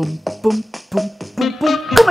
Pum, pum, pum.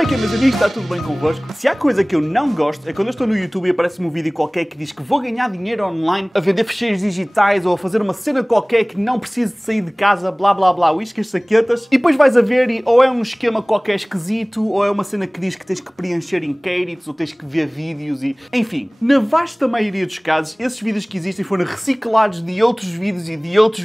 Como é que é, meus amigos? Está tudo bem convosco? Se há coisa que eu não gosto é quando eu estou no YouTube e aparece-me um vídeo qualquer que diz que vou ganhar dinheiro online a vender fecheiros digitais ou a fazer uma cena qualquer que não preciso de sair de casa, blá blá blá, uíscas, saquetas, e depois vais a ver e ou é um esquema qualquer esquisito ou é uma cena que diz que tens que preencher inquéritos ou tens que ver vídeos e... Enfim, na vasta maioria dos casos, esses vídeos que existem foram reciclados de outros vídeos e de outros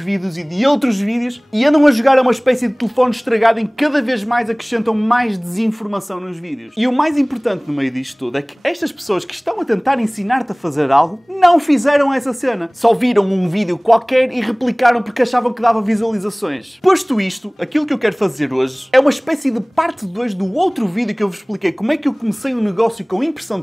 vídeos e de outros vídeos e andam a jogar a uma espécie de telefone estragado em que cada vez mais acrescentam mais desinformação nos vídeos. E o mais importante no meio disto tudo é que estas pessoas que estão a tentar ensinar-te a fazer algo não fizeram essa cena. Só viram um vídeo qualquer e replicaram porque achavam que dava visualizações. Posto isto, aquilo que eu quero fazer hoje é uma espécie de parte 2 do outro vídeo que eu vos expliquei como é que eu comecei um negócio com impressão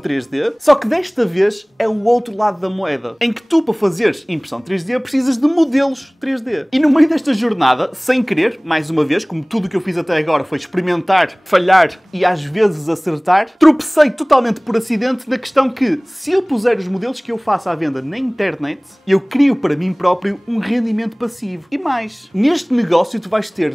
3D, só que desta vez é o outro lado da moeda, em que tu para fazeres impressão 3D precisas de modelos 3D. E no meio desta jornada, sem querer, mais uma vez, como tudo que eu fiz até agora foi experimentar, falhar e às vezes acertar, tropecei totalmente por acidente na questão que, se eu puser os modelos que eu faço à venda na internet, eu crio para mim próprio um rendimento passivo. E mais, neste negócio tu vais ter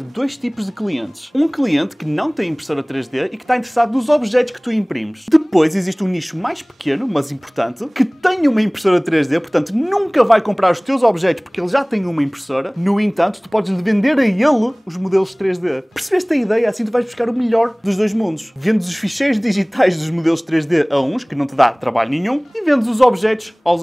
dois tipos de clientes. Um cliente que não tem impressora 3D e que está interessado nos objetos que tu imprimes. Depois existe um nicho mais pequeno, mas importante, que tem uma impressora 3D, portanto nunca vai comprar os teus objetos porque ele já tem uma impressora. No entanto, tu podes vender a ele os modelos 3D. Percebeste a ideia? Assim tu vais buscar o melhor dos dois mundos. Vendes os ficheiros digitais dos modelos 3D a uns, que não te dá trabalho nenhum, e vendes os objetos aos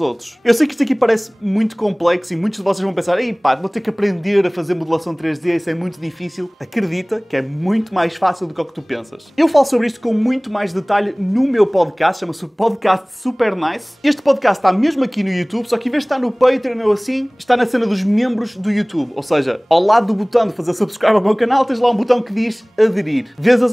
outros. Eu sei que isto aqui parece muito complexo e muitos de vocês vão pensar ei pá, vou ter que aprender a fazer modelação 3D, isso é muito difícil. Acredita que é muito mais fácil do que o que tu pensas. Eu falo sobre isto com muito mais detalhe no meu podcast, chama-se Podcast Super Nice. Este podcast está mesmo aqui no YouTube, só que em vez de estar no Patreon ou assim, está na cena dos membros do YouTube. Ou seja, ao lado do botão de fazer subscribe ao meu canal, tens lá um botão que diz aderir. Vês as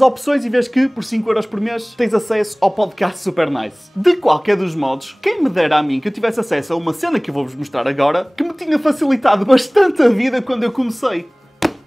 opções e vês que por 5 euros por mês tens acesso ao podcast Super Nice. De qualquer dos modos, quem me dera a mim que eu tivesse acesso a uma cena que eu vou-vos mostrar agora, que me tinha facilitado bastante a vida quando eu comecei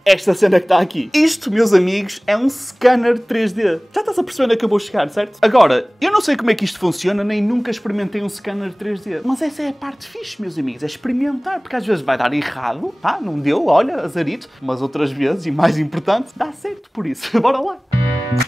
esta cena que está aqui. Isto, meus amigos, é um scanner 3D. Já estás a perceber onde é que eu vou chegar, certo? Agora, eu não sei como é que isto funciona, nem nunca experimentei um scanner 3D. Mas essa é a parte fixe, meus amigos, é experimentar, porque às vezes vai dar errado, tá? Não deu, olha, azarito. Mas outras vezes, e mais importante, dá certo por isso. Bora lá.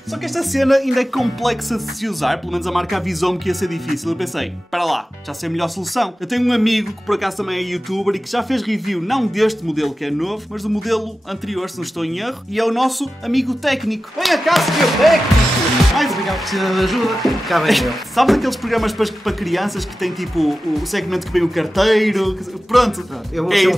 Só que esta cena ainda é complexa de se usar, pelo menos a marca avisou-me que ia ser difícil. Eu pensei, para lá, já sei a melhor solução. Eu tenho um amigo que por acaso também é youtuber e que já fez review não deste modelo que é novo, mas do modelo anterior, se não estou em erro, e é o nosso amigo técnico. Venha cá, senhor técnico! Mais Obrigado, precisa de ajuda. Cá vem eu. Sabes aqueles programas para, para crianças que tem tipo o segmento que vem o carteiro? Pronto. Pronto, eu vou É ser o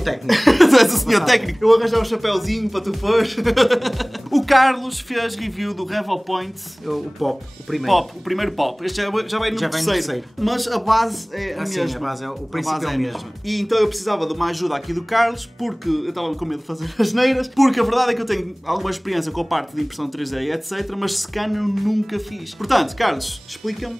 técnico. tu és o senhor Passado. técnico. Eu vou arranjar um chapéuzinho para tu pôres. o Carlos fez review do Revel Point Eu- o pop, o primeiro. Pop, o primeiro pop. Este já, já vai no Já vai no terceiro. terceiro. Mas a base é a Ah, sim, mesma. a base é- o A princípio é o a mesmo. mesma. E então eu precisava de uma ajuda aqui do Carlos, porque eu estava com medo de fazer as neiras, porque a verdade é que eu tenho alguma experiência com a parte de impressão 3D e etc, mas scanner eu nunca fiz. Portanto, Carlos, explica-me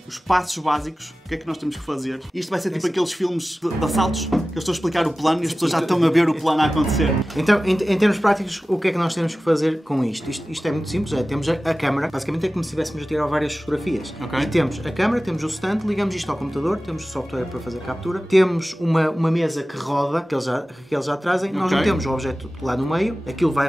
os passos básicos, o que é que nós temos que fazer. Isto vai ser tipo aqueles filmes de, de assaltos, que eu estou a explicar o plano e as pessoas já estão a ver o plano a acontecer. Então, em, em termos práticos, o que é que nós temos que fazer com isto? Isto, isto é muito simples, é, temos a, a câmara, basicamente é como se estivéssemos a tirar várias fotografias. Ok. E temos a câmara, temos o stand, ligamos isto ao computador, temos o software para fazer captura, temos uma, uma mesa que roda, que eles já, que eles já trazem, nós Ok. metemos o objeto lá no meio, aquilo vai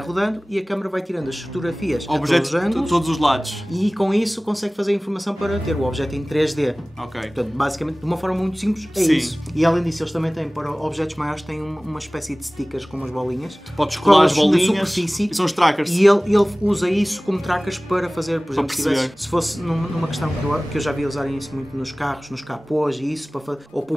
rodando e a câmara vai tirando as fotografias a Objetos todos os de ângulos todos os lados. e com isso consegue fazer a informação para ter o objeto em 3D. Ok. Portanto, basicamente, de uma forma muito simples, é Sim. isso. E além disso, eles também têm, para objetos maiores, têm uma, uma espécie de stickers com umas bolinhas. Podes colar as Colas na bolinhas superfície e são os trackers. E ele, ele usa isso como trackers para fazer, por exemplo, se, tivesse- se fosse num- numa questão que eu, que eu já vi usarem isso muito nos carros, nos capôs e isso, para, ou para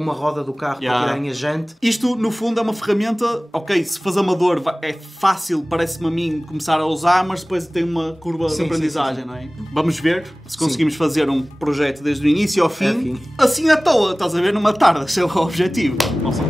uma roda do carro Yeah. para tirarem a jante. Isto, no fundo, é uma ferramenta, ok, se faz amador é fácil, parece-me a mim, começar a usar, mas depois tem uma curva Sim, de aprendizagem, não é? Vamos ver se conseguimos fazer um projeto desde o início ao fim, Ao fim. assim à toa, estás a ver, numa tarde, esse é o objetivo. Nossa,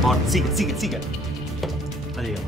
bora, siga, siga, siga.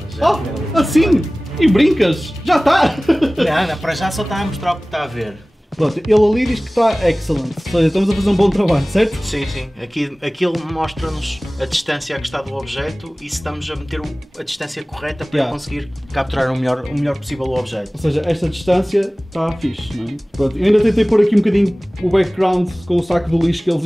Já. Oh, assim? E brincas? Já está! Não, não, para já só está a mostrar o que está a ver. Pronto, ele ali diz que está excellent. Ou seja, estamos a fazer um bom trabalho, certo? Sim, sim. Aqui, aquilo mostra-nos a distância a que está do objeto e se estamos a meter a distância correta para Yeah. conseguir capturar o melhor, o melhor possível o objeto. Ou seja, esta distância está fixe, não é? Pronto, eu ainda tentei pôr aqui um bocadinho o background com o saco do lixo que eles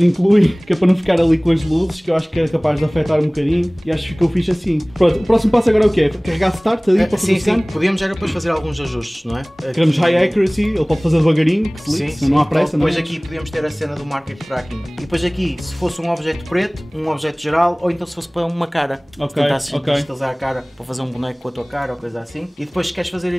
incluem, que é para não ficar ali com as luzes, que eu acho que era capaz de afetar um bocadinho, e acho que ficou fixe assim. Pronto, o próximo passo agora é o quê? Carregar start ali É, para fazer sim, sim. Podíamos era depois fazer alguns ajustes, não é? Queremos high accuracy, ele pode fazer devagarinho, se Sim, lixe, sim. não há pressa, não Depois é? aqui podíamos ter a cena do market tracking. E depois aqui, se fosse um objeto preto, um objeto geral, ou então se fosse para uma cara. Ok, Tentasses ok. digitalizar a cara para fazer um boneco com a tua cara ou coisa assim. E depois se queres fazer a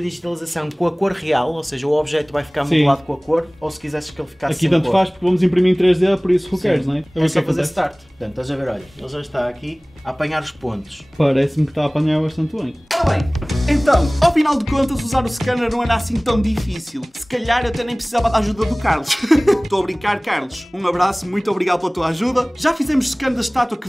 digitalização com a cor real, ou seja, o objeto vai ficar Sim. modelado com a cor, ou se quisesses que ele ficasse Aqui tanto cor. faz porque vamos imprimir em 3D, por isso who cares, não é? É o só que fazer start. Portanto, estás a ver, olha, ele já está aqui a apanhar os pontos. Parece-me que está a apanhar bastante bem. Ora bem, então, ao final de contas, usar o scanner não era assim tão difícil. Se calhar eu até nem precisava da ajuda do Carlos. Estou a brincar, Carlos. Um abraço, muito obrigado pela tua ajuda. Já fizemos scan da estátua que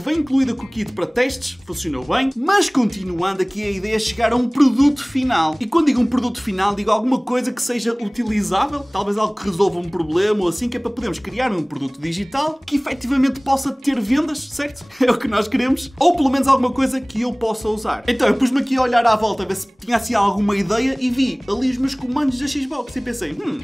vem incluída com o kit para testes, funcionou bem. Mas continuando aqui, a ideia é chegar a um produto final. E quando digo um produto final, digo alguma coisa que seja utilizável, talvez algo que resolva um problema ou assim, que é para podermos criar um produto digital que efetivamente possa ter certo? É o que nós queremos. Ou pelo menos alguma coisa que eu possa usar. Então eu pus-me aqui a olhar à volta a ver se tinha assim alguma ideia e vi ali os meus comandos da Xbox e pensei, hum,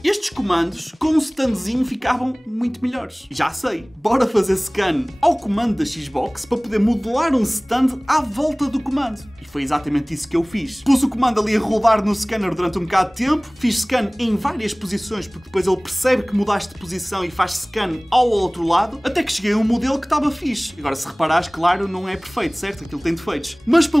estes comandos com um standzinho ficavam muito melhores. Já sei, bora fazer scan ao comando da Xbox para poder modelar um stand à volta do comando. E foi exatamente isso que eu fiz. Pus o comando ali a rodar no scanner durante um bocado de tempo, fiz scan em várias posições, porque depois ele percebe que mudaste de posição e faz scan ao outro lado, até que cheguei a um modelo que estava fixe. Agora, se reparares, claro, não é perfeito, certo? Aquilo tem defeitos. Mas para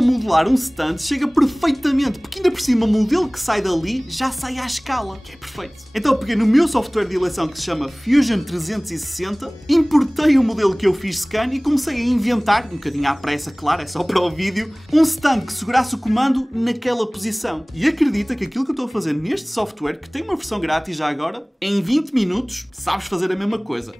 modelar um stand chega perfeitamente, porque ainda por cima o modelo que sai dali já sai à escala, que é perfeito. Então peguei no meu software de eleição que se chama Fusion 360, importei o modelo que eu fiz scan e comecei a inventar, um bocadinho à pressa, claro, é só para o vídeo, um stand que segurasse o comando naquela posição. E acredita que aquilo que eu estou a fazer neste software, que tem uma versão grátis já agora, em 20 minutos sabes fazer a mesma coisa.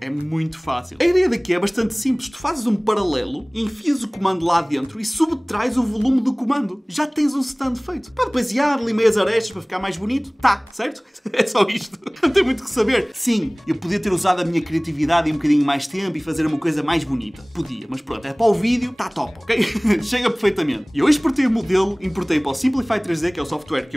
É muito fácil. A ideia daqui é bastante simples. Tu fazes um paralelo, enfias o comando lá dentro e subtrais o volume do comando. Já tens um stand feito. Para depois ir ali meias arestas para ficar mais bonito. Tá, certo? É só isto. Não tem muito o que saber. Sim, eu podia ter usado a minha criatividade e um bocadinho mais tempo e fazer uma coisa mais bonita. Podia, mas pronto, é para o vídeo, está top, ok? Chega perfeitamente. E eu exportei o modelo, importei para o Simplify 3D, que é o software que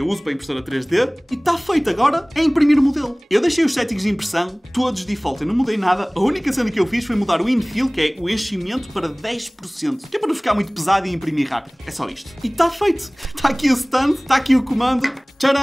eu uso para impressora 3D, e está feito agora é imprimir o modelo. Eu deixei os settings de impressão todos default, eu não mudei nada. A única cena que eu fiz foi mudar o infill, que é o enchimento, para 10%, que é para não ficar muito pesado e imprimir rápido. É só isto. E está feito. Está aqui o stand, está aqui o comando. Tcharam!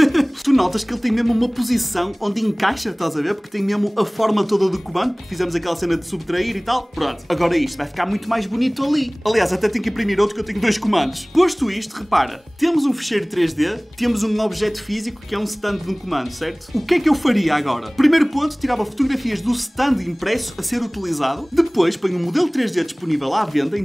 tu notas que ele tem mesmo uma posição onde encaixa, estás a ver? Porque tem mesmo a forma toda do comando, fizemos aquela cena de subtrair e tal. Pronto, agora isto vai ficar muito mais bonito ali. Aliás, até tenho que imprimir outro que eu tenho dois comandos. Posto isto, repara, temos um fecheiro 3D, temos um objeto físico que é um stand de um comando, certo? O que é que eu faria agora? Primeiro ponto, tirava fotografias do stand impresso a ser utilizado, depois ponho um modelo 3D disponível à venda em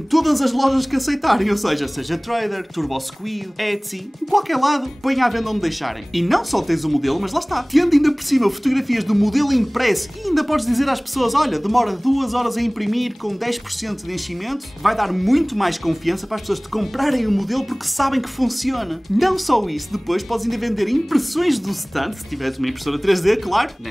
todas as lojas que aceitarem, ou seja, seja Trader, Turbo Squid, Etsy, em qualquer lado, põe à venda onde deixarem. E não só tens o modelo, mas lá está, tendo ainda por cima fotografias do modelo impresso e ainda podes dizer às pessoas, olha, demora duas horas a imprimir com 10% de enchimento, vai dar muito mais confiança para as pessoas te comprarem o modelo porque sabem que funciona. Não só isso, depois podes ainda vender impressões do stand, se tiveres uma impressora 3D, claro, na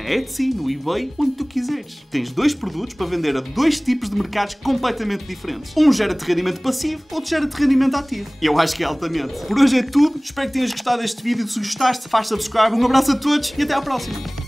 Etsy, no eBay, onde tu quiseres. Tens dois produtos para vender a dois tipos de mercados completamente diferentes. Um gera de rendimento passivo, outro gera de rendimento ativo. Eu acho que é altamente. Por hoje é tudo, espero que tenhas gostado deste vídeo. Se gostaste, faz subscribe. Um abraço a todos e até à próxima.